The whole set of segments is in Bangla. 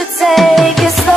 should take it slow.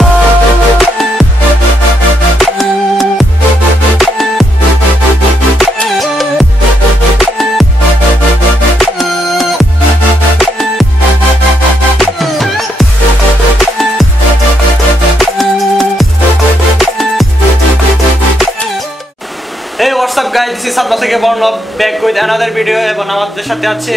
Hey, what's up guys? This is Sabna থেকে Bornov back with another video এবং আমাদের সাথে আছে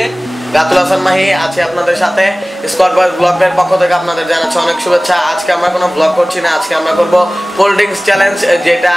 রাতুল হাসান মাহি আছে আপনাদের সাথে। স্কোয়াড বয়েজ ব্লগের পক্ষ থেকে আপনাদের জানাচ্ছি অনেক শুভেচ্ছা। আজকে আমরা কোনো ব্লগ করছি না, আজকে আমরা করব কোল্ড ড্রিঙ্কস চ্যালেঞ্জ যেটা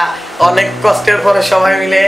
অনেক কষ্টের পরে সবাই মিলে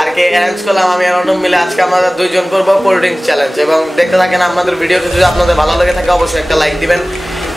আর কি অ্যারেঞ্জ করলাম আমি আর অনুপ মিলে আজকে আমরা দুইজন করব কোল্ড ড্রিঙ্কস চ্যালেঞ্জ এবং দেখতে থাকেন আপনাদের ভিডিওটি যদি আপনাদের ভালো লেগে থাকে অবশ্যই একটা লাইক দিবেন।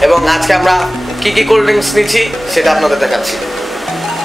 এবং আজকে আমরা কি কি কোল্ড ড্রিঙ্কস নিচ্ছি সেটা আপনাদের দেখাচ্ছি।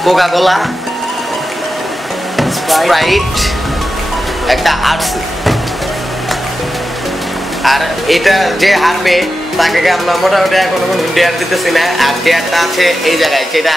কোকা কোলা স্প্রাইট একটা আর্টস আর এটা যে হারবে, তাকে আমরা মোটামুটি এখন কোনো ডেয়ার দিতেছি না? আর ডেয়ারটা আছে এই জায়গায় সেটা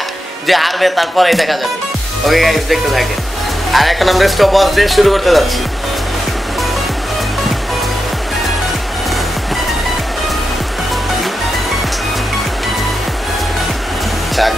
যে হারবে তারপরে দেখা যাবে। ওকে গাইস দেখতে থাকে আর এখন আমরা স্টপ ওয়াচ দিয়ে শুরু করতে যাচ্ছি। চাক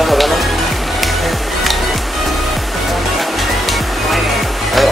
করতে হবে না।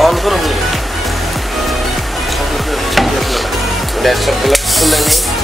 অন করুন সবগুলো খুলে নেই।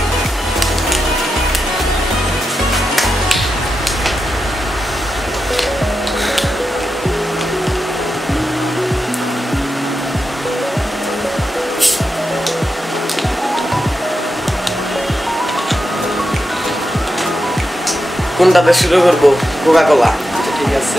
কোনটাতে শুরু করব? কোকা কোলা ঠিক আছে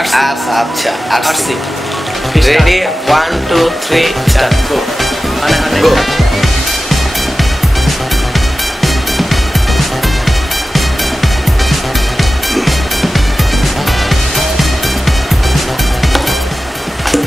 আচ্ছা. আচ্ছা আচ্ছা RC ready one two three start go go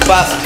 first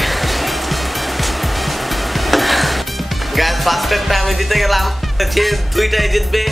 ফার্স্টেরটা আমি জিতে গেলাম। যে দুইটাই জিতবে।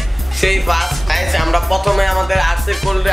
সেই ফার্স্ট গাইস আমরা প্রথমে আমাদের আরসি করলে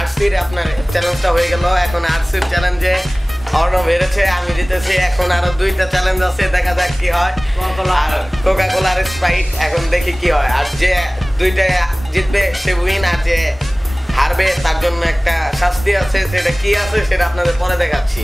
আরসির আপনার চ্যালেঞ্জটা হয়ে গেল। এখন আরসির চ্যালেঞ্জে অর্ণব হেরেছে আমি জিতেছি। এখন আরও দুইটা চ্যালেঞ্জ আছে দেখা যাক কি হয়। আর কোকা কোলা আর স্প্রাইট এখন দেখি কি হয়। আর যে দুইটা জিতবে সে উইন আর যে হারবে তার জন্য একটা শাস্তি আছে। সেটা কি আছে সেটা আপনাদের পরে দেখাচ্ছি।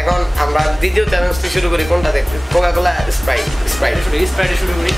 এখন আমরা দ্বিতীয় চ্যালেঞ্জটি শুরু করি। কোনটা দেখতে? কোকা কোলা স্প্রাইট স্প্রাইট শুরু স্প্রাইটে শুরু করি।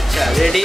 আচ্ছা। রেডি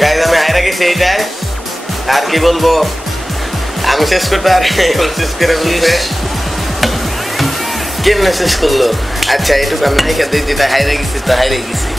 গাইজ আমি হাইরা গেছি এইটাই আর কি বলব? আমি শেষ করতে আর শেষ করে বলছে কেমনে শেষ করল? আচ্ছা এটুকু আমি রেখে দিই যেটা হাইরা গেছি তো হাইরে গেছি।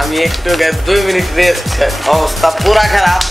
আমি একটু দুই মিনিট রেস্ট অবস্থা পুরা খারাপ।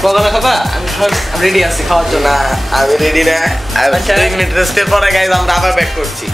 কোকা কোলা খাবা? আমি রেডি আছি খাওয়ার জন্য। না আমি রেডি না। আর আচ্ছা। দুই মিনিট রেস্টের পরে গাইজ আমরা আবার ব্যাক করছি।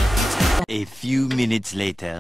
A few minutes later.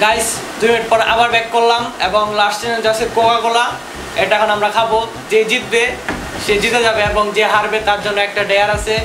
Guys দুই মিনিট পর আবার ব্যাক করলাম এবং লাস্ট চ্যালেঞ্জ আছে কোকা কোলা এটা এখন আমরা খাব। যে জিতবে সে জিতে যাবে এবং যে হারবে তার জন্য একটা ডেয়ার আছে।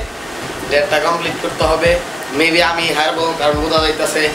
ডেটটা কমপ্লিট করতে হবে। মেবি আমি হারবো কারণ বোঝা যাইতেছে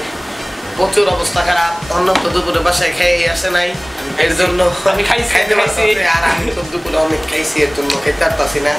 প্রচুর অবস্থা খারাপ। অন্য তো দুপুরে বাসায় খেয়ে আসে নাই। এর জন্য আমি খাইছি, খাইতে পারছি আর আমি তো দুপুরে অনেক খাইছি এর জন্য খেতে পারতাছি না।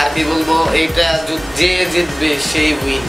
আর কি বলব এইটা যু- জিতবে সেই উইন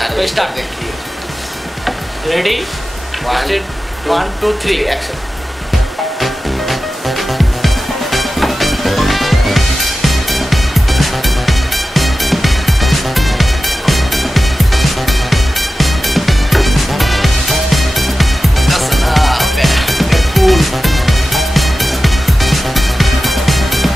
আর স্টার্ট. দেখি। Ready? One, Action.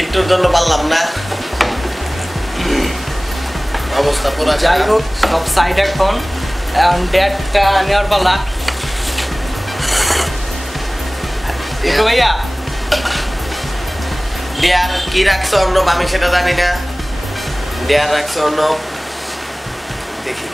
একটুর জন্য পারলাম না। অবস্থা পুরো যাই হোক সব সাইড এখন। ডেটটা নেওয়ার পালা। ভাইয়া। দেয়ার কি রাখছে অন্য আমি সেটা জানি না। দেয়ার রাখছে অন্য দেখি।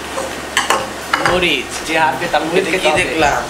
মরিচ। যে হারবে তার মরিচ কি দেখলাম?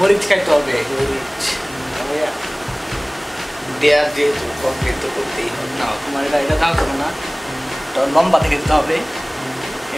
মরিচ খাইতে হবে। মরিচ। দেয়ার যেহেতু কমপ্লিট তো করতেই হবে। না তোমার এটা এটা দাও না। লম্বা থেকে দিতে হবে।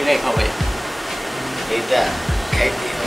এটাই খাবে। হবে।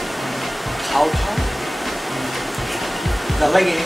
খাও খাও। ভালো লাগে।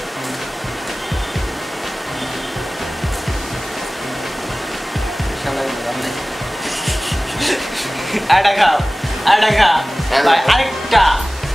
আরেকটা খাও আরেকটা খা ভাই, না। আরেকটা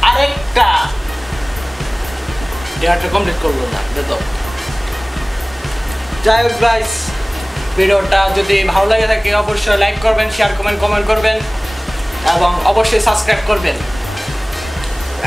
আরেকটা। দেহাটা কমপ্লিট করল না দেখো যাই হোক গাইস ভিডিওটা যদি ভালো লাগে থাকে অবশ্যই লাইক করবেন শেয়ার করবেন কমেন্ট করবেন এবং অবশ্যই সাবস্ক্রাইব করবেন।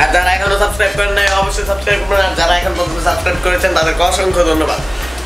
আর যারা এখনও সাবস্ক্রাইব করেন নাই অবশ্যই সাবস্ক্রাইব করবেন আর যারা এখন পর্যন্ত সাবস্ক্রাইব করেছেন তাদেরকে অসংখ্য ধন্যবাদ।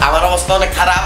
আমার অবস্থা অনেক খারাপ।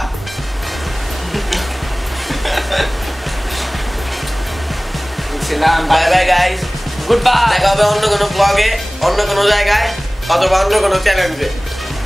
Bye bye guys good bye দেখা হবে অন্য কোনো ব্লগে অন্য কোনো জায়গায়। অথবা অন্য কোনো চ্যালেঞ্জে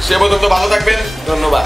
সে পর্যন্ত ভালো থাকবেন। ধন্যবাদ।